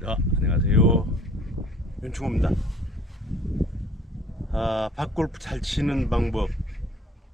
자, 안녕하세요. 윤충호입니다. 아, 박골프 잘 치는 방법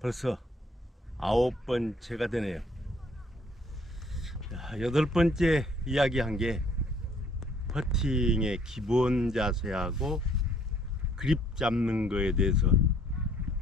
벌써 아홉 번째가 되네요. 자, 여덟 번째 이야기한 게 퍼팅의 기본 자세하고 그립 잡는 거에 대해서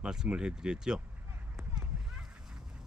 말씀을 해드렸죠.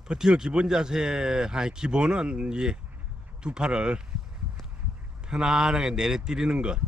퍼팅의 기본 자세, 아니 기본은 이두 팔을 편안하게 내려뜨리는 것.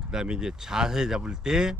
그 다음에 이제 자세 잡을 때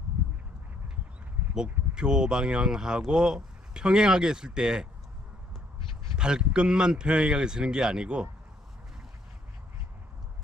목표 방향하고 평행하게 했을 때 발끝만 평행하게 쓰는 게 아니고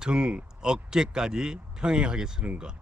등, 어깨까지 평행하게 쓰는 것.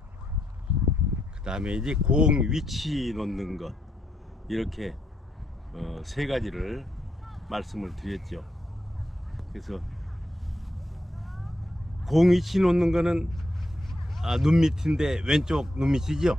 그 다음에 이제 공 위치 놓는 것. 이렇게 어, 세 가지를 말씀을 드렸죠. 그래서 공 위치 놓는 거는 아, 눈 밑인데 왼쪽 눈 밑이죠.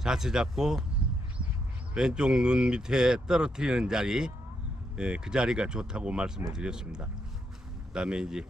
자세 잡고 왼쪽 눈 밑에 떨어뜨리는 자리 예, 그 자리가 좋다고 말씀을 드렸습니다. 그 다음에 이제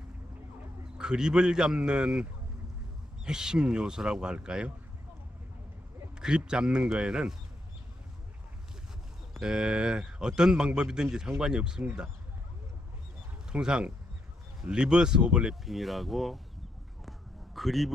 그립을 잡는 핵심 요소라고 할까요? 그립 잡는 거에는 에, 어떤 방법이든지 상관이 없습니다. 통상 리버스 오버래핑이라고 그립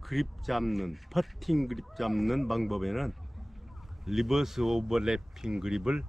그립 잡는 퍼팅 그립 잡는 방법에는 리버스 오버래핑 그립을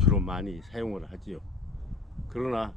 주로 많이 사용을 하지요. 그러나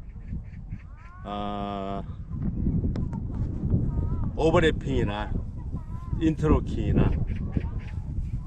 아, 오버래핑이나 인트로킹이나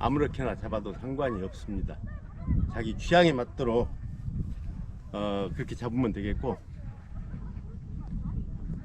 아무렇게나 잡아도 상관이 없습니다. 자기 취향에 맞도록 어, 그렇게 잡으면 되겠고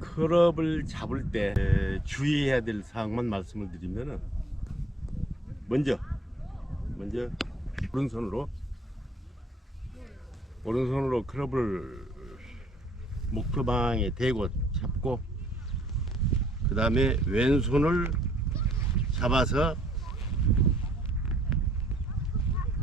클럽을 잡을 때 주의해야 될 사항만 말씀을 드리면은 먼저 먼저 오른손으로 오른손으로 클럽을 목표 방향에 대고 잡고 그 다음에 왼손을 잡아서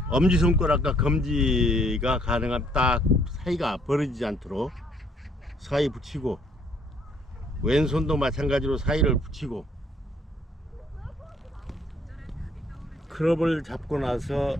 엄지손가락과 검지가 가능한 딱 사이가 벌어지지 않도록 사이 붙이고 왼손도 마찬가지로 사이를 붙이고 클럽을 잡고 나서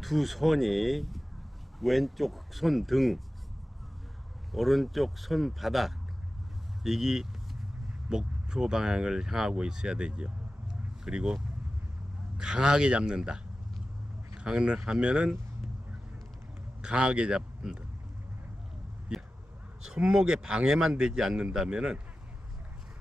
두 손이 왼쪽 손 등 오른쪽 손 바닥 이기 목표 방향을 향하고 있어야 되죠. 그리고 강하게 잡는다. 강을 하면은 강하게 잡는다 손목에 방해만 되지 않는다면은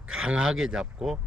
강하게 잡고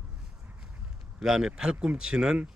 그 다음에 팔꿈치는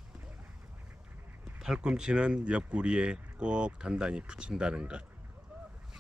팔꿈치는 옆구리에 꼭 단단히 붙인다는 것.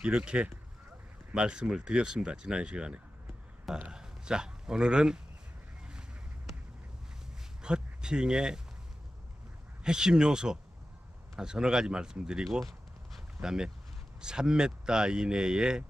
이렇게 말씀을 드렸습니다 지난 시간에. 아, 자 오늘은 퍼팅의 핵심 요소. 한 서너 가지 말씀드리고 그 다음에 3m 이내에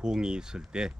공이 있을 때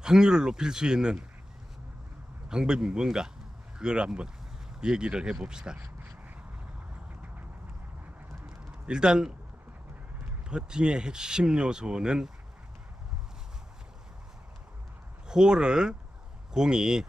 확률을 높일 수 있는 방법이 뭔가 그걸 한번 얘기를 해 봅시다. 일단 퍼팅의 핵심 요소는 홀을 공이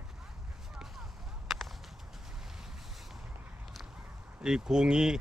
이 공이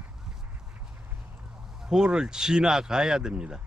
홀을 지나가야 됩니다.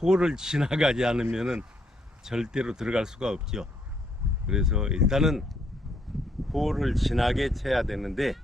홀을 지나가지 않으면은 절대로 들어갈 수가 없죠. 그래서 일단은 홀을 지나게 쳐야 되는데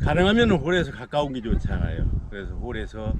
가능하면 홀에서 가까운 게 좋잖아요. 그래서 홀에서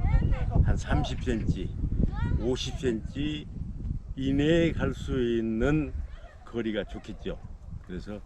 한 30cm, 50cm 이내에 갈 수 있는 거리가 좋겠죠. 그래서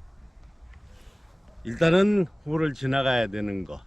일단은 홀을 지나가야 되는 거.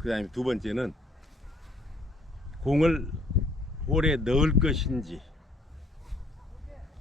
자, 그 다음에 두 번째는 공을 홀에 넣을 것인지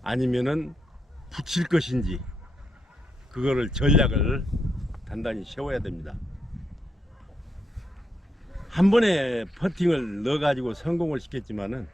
아니면은 붙일 것인지 그거를 전략을 단단히 세워야 됩니다. 한 번에 퍼팅을 넣어가지고 성공을 시켰지만은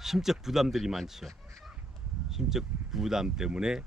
심적 부담들이 많죠. 심적 부담 때문에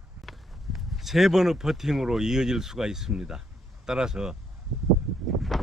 세 번의 퍼팅으로 이어질 수가 있습니다. 따라서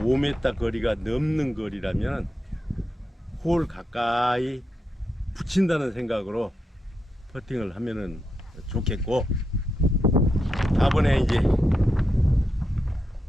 5m 거리가 넘는 거리라면 홀 가까이 붙인다는 생각으로 퍼팅을 하면은 좋겠고 다번에 이제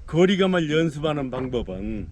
거리감을 연습하는 방법은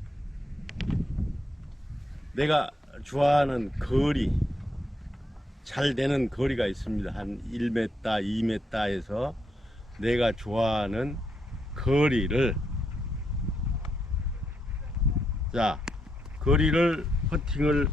내가 좋아하는 거리 잘 되는 거리가 있습니다. 한 1m, 2m에서 내가 좋아하는 거리를 자 거리를 퍼팅을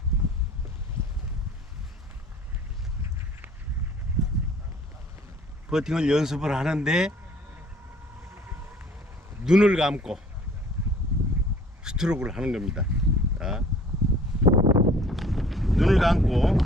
퍼팅을 연습을 하는데 눈을 감고 스트로크를 하는 겁니다. 자, 눈을 감고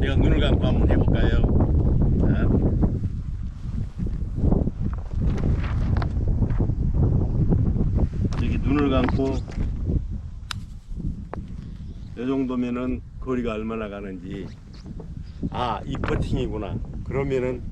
제가 눈을 감고 한번 해볼까요? 자. 이렇게 감고 이 정도면은 거리가 얼마나 가는지 아이 퍼팅이구나 그러면은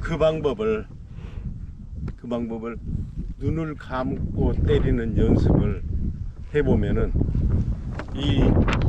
그 방법을 그 방법을 눈을 감고 때리는 연습을 해보면은 이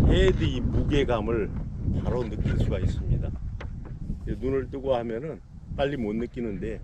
헤드의 무게감을 바로 느낄 수가 있습니다. 눈을 뜨고 하면은 빨리 못 느끼는데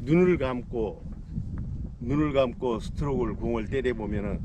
눈을 감고 눈을 감고 스트로크를 공을 때려 보면은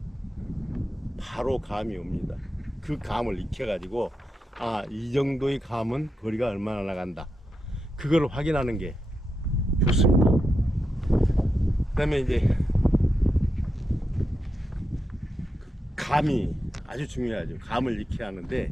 바로 감이 옵니다. 그 감을 익혀가지고 아 이 정도의 감은 거리가 얼마나 나간다. 그걸 확인하는 게 좋습니다. 그다음에 이제 감이 아주 중요하죠. 감을 익혀야 하는데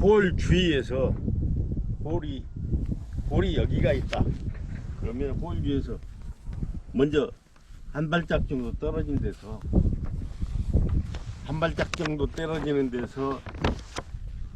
홀 주위에서 홀이 홀이 여기가 있다. 그러면 홀 주위에서 먼저 한 발짝 정도 떨어진 데서 한 발짝 정도 떨어지는 데서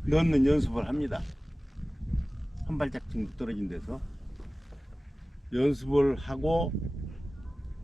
넣는 연습을 합니다. 한 발짝 정도 떨어진 데서 연습을 하고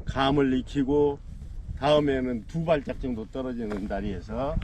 감을 익히고 다음에는 두 발짝 정도 떨어지는 다리에서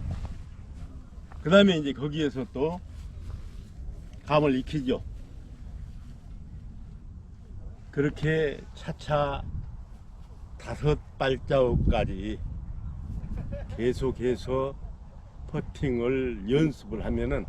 그 다음에 이제 거기에서 또 감을 익히죠. 그렇게 차차 다섯 발자국까지 계속해서 퍼팅을 연습을 하면은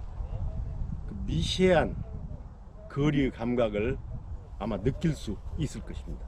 그 미세한 거리 감각을 아마 느낄 수 있을 것입니다.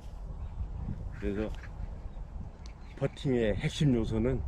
그래서 퍼팅의 핵심 요소는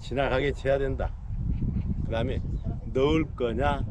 지나가게 재야 된다. 그 다음에 넣을 거냐,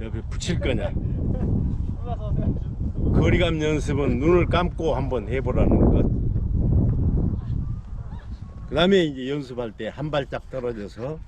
옆에 붙일 거냐. 거리감 연습은 눈을 감고 한번 해보라는 것. 그 다음에 이제 연습할 때 한 발짝 떨어져서,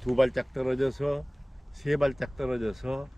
두 발짝 떨어져서, 세 발짝 떨어져서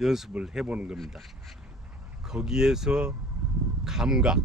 연습을 해보는 겁니다. 거기에서 감각,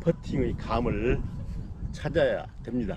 퍼팅의 감을 찾아야 됩니다.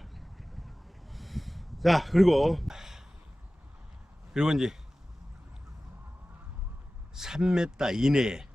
자, 그리고, 그리고 이제 3m 이내에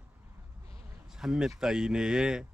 3m 이내에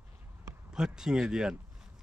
퍼팅에 대한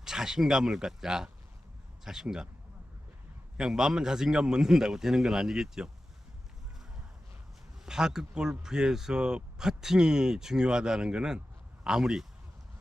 자신감을 갖자. 자신감. 그냥 마음만 자신감 먹는다고 되는 건 아니겠죠. 파크 골프에서 퍼팅이 중요하다는 것은 아무리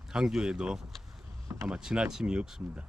강조해도 아마 지나침이 없습니다.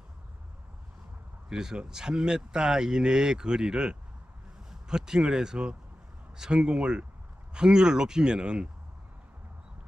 그래서 3m 이내의 거리를 퍼팅을 해서 성공을 확률을 높이면은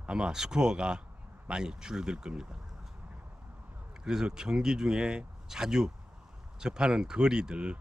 아마 스코어가 많이 줄어들 겁니다. 그래서 경기 중에 자주 접하는 거리들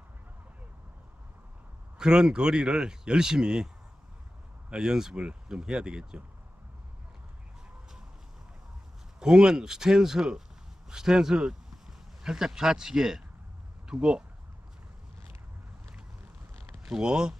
그런 거리를 열심히 연습을 좀 해야 되겠죠. 공은 스탠스 스탠스 살짝 좌측에 두고 두고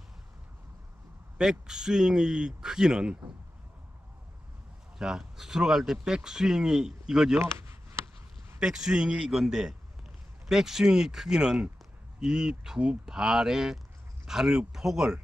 백스윙의 크기는 자 스트로크 할 때 백스윙이 이거죠 백스윙이 이건데 백스윙의 크기는 이 두 발의 발의 폭을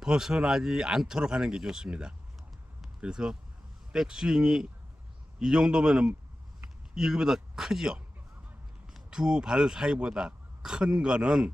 벗어나지 않도록 하는 게 좋습니다. 그래서 백스윙이 이 정도면은 이거보다 크죠 두 발 사이보다 큰 거는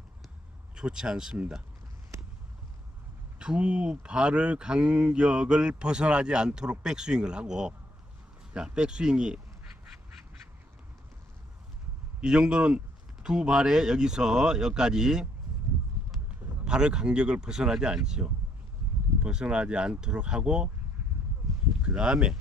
좋지 않습니다. 두 발을 간격을 벗어나지 않도록 백스윙을 하고 자 백스윙이 이 정도는 두 발에 여기서 여기까지 발을 간격을 벗어나지 않지요. 벗어나지 않도록 하고 그 다음에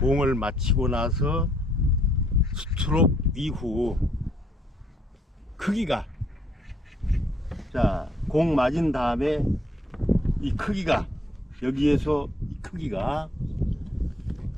공을 마치고 나서 스트로크 이후 크기가 자 공 맞은 다음에 이 크기가 여기에서 이 크기가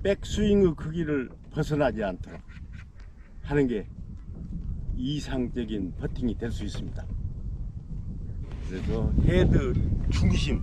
백스윙의 크기를 벗어나지 않도록 하는 게 이상적인 퍼팅이 될 수 있습니다. 그래서 헤드 중심,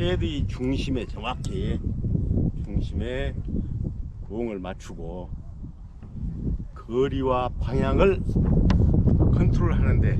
헤드의 중심에 정확히 중심에 공을 맞추고 거리와 방향을 컨트롤 하는데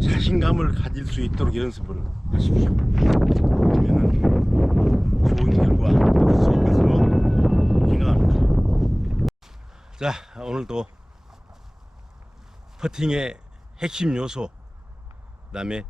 자신감을 가질 수 있도록 연습을 하십시오. 그러면 좋은 결과 얻을 수 생각합니다. 자, 오늘도 퍼팅의 핵심 요소, 그 다음에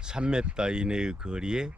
3m 이내의 거리에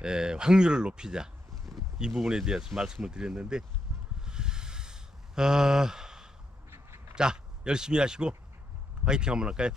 에, 확률을 높이자 이 부분에 대해서 말씀을 드렸는데, 아, 자 열심히 하시고 화이팅 한번 할까요?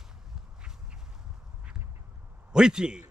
화이팅!